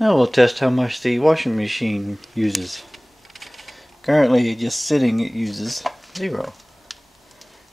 Now we'll test how much the washing machine uses. Currently just sitting it uses zero.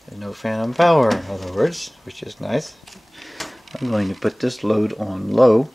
There's no phantom power in other words, which is nice. I'm going to put this load on low.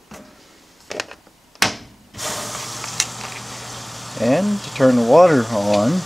And to turn the water on,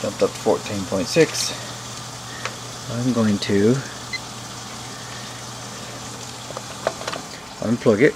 jumped up to 14.6, I'm going to unplug it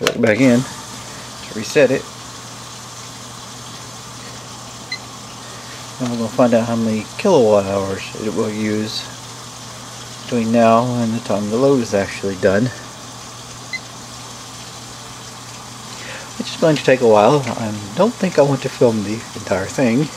Put it back in to reset it. And we're going to find out how many kilowatt hours it will use between now and the time the load is actually done. Which is going to take a while. I don't think I want to film the entire thing.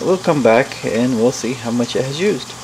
We'll come back and we'll see how much it has used.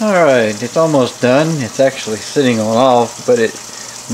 Alright, it's almost done. It's actually sitting on off, but it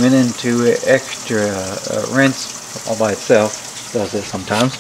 went into extra uh, rinse all by itself. Does this sometimes.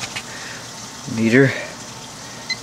Meter.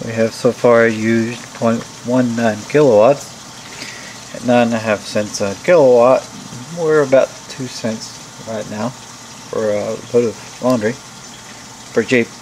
We have so far used 0.19 kilowatts at 9.5 cents a kilowatt. We're about 2 cents right now for a load of laundry. Pretty cheap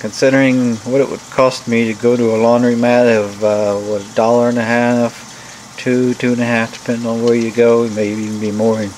considering what it would cost me to go to a laundromat of uh, what a dollar and a half, two, two and a half, depending on where you go, maybe even be more in,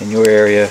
in your area.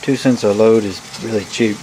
Two cents a load is really cheap.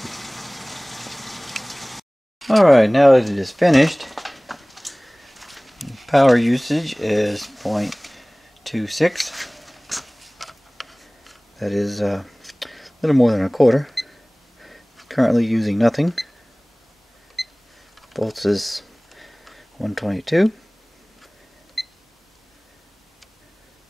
Alright, now that it is finished, power usage is 0.26. That is uh, a little more than a quarter. Currently using nothing volts is 122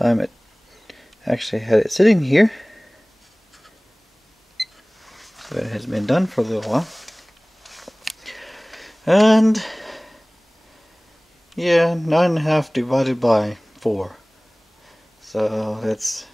time it actually had it sitting here. So it has been done for a little while. And yeah nine and a half divided by four. So that's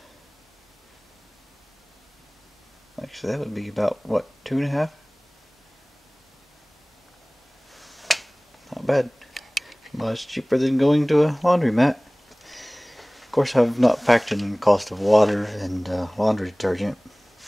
actually that would be about what two and a half Not bad. Much cheaper than going to a laundromat. Of course, I've not factored in the cost of water and uh, laundry detergent.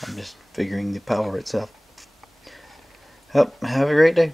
I'm just figuring the power itself. Yep, have a great day.